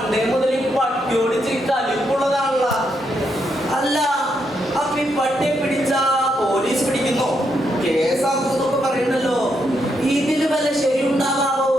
പണ്ടേ മുതൽ ഈ പട്ടിയോട് കലിപ്പുള്ളതാണല്ല അല്ല അപ്പൊ ഈ പട്ടിയെ പിടിച്ച പോലീസ് പിടിക്കുന്നു? കേസാക്കുന്നൊക്കെ പറയണ്ടല്ലോ ഇതിൽ വല്ല ശരിയുണ്ടാവാവോ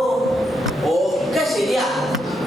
ഒക്കെ ശരിയാ.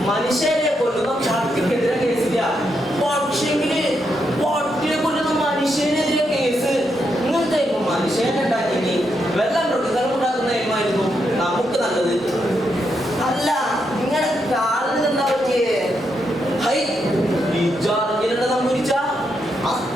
മനുഷ്യരെ കൊല്ലുന്ന പട്ടിക്കെതിരെ കേസില്ല. പക്ഷെങ്കിൽ പട്ടിയെ കൊല്ലുന്ന മനുഷ്യനെതിരെ കേസ്. ഇങ്ങനത്തെ മനുഷ്യനെ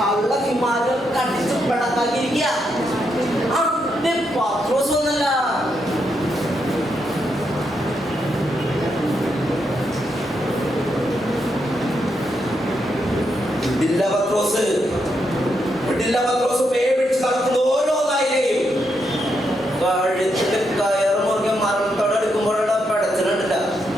കള്ളത്തിമാരും കടിച്ച് പിണക്കാക്കിയിരിക്കുക അന്റെ പാത്രോസ് ഒന്നല്ല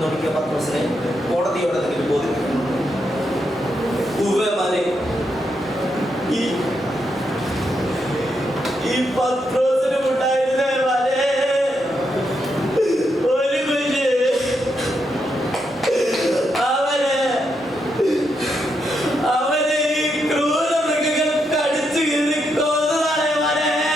economia patrocínio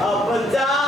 啊笨蛋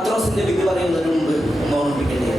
പത്രോസിന്റെ വിധി പറയുന്നതിന് മുമ്പ് ഒന്ന് ഓർമ്മിപ്പിക്കേണ്ടത്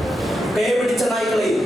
പേ പിടിച്ച നായ്ക്കളെയും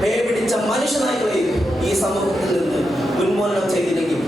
പേ പിടിച്ച മനുഷ്യ നായ്ക്കളെയും ഈ സമൂഹത്തിൽ നിന്ന് ഉന്മൂലനം ചെയ്തില്ലെങ്കിൽ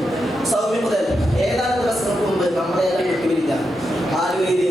സൗമ്യ മുതൽ ഏതാനും ദിവസങ്ങൾക്ക് മുമ്പ് നമ്മുടെ ഏതാനും വിട്ടുവരില്ല. ആലുവയിൽ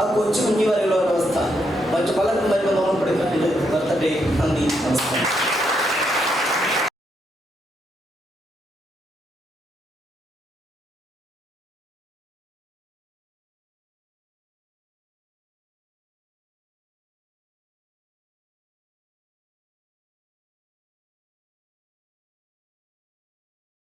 ആ കൊച്ചു കുഞ്ഞി വരെയുള്ള ഒരവസ്ഥ മറ്റു പലർക്കും വരുമ്പോൾ ഓർമ്മപ്പെടുത്തിയിട്ടുണ്ട് നന്ദി നമസ്കാരം.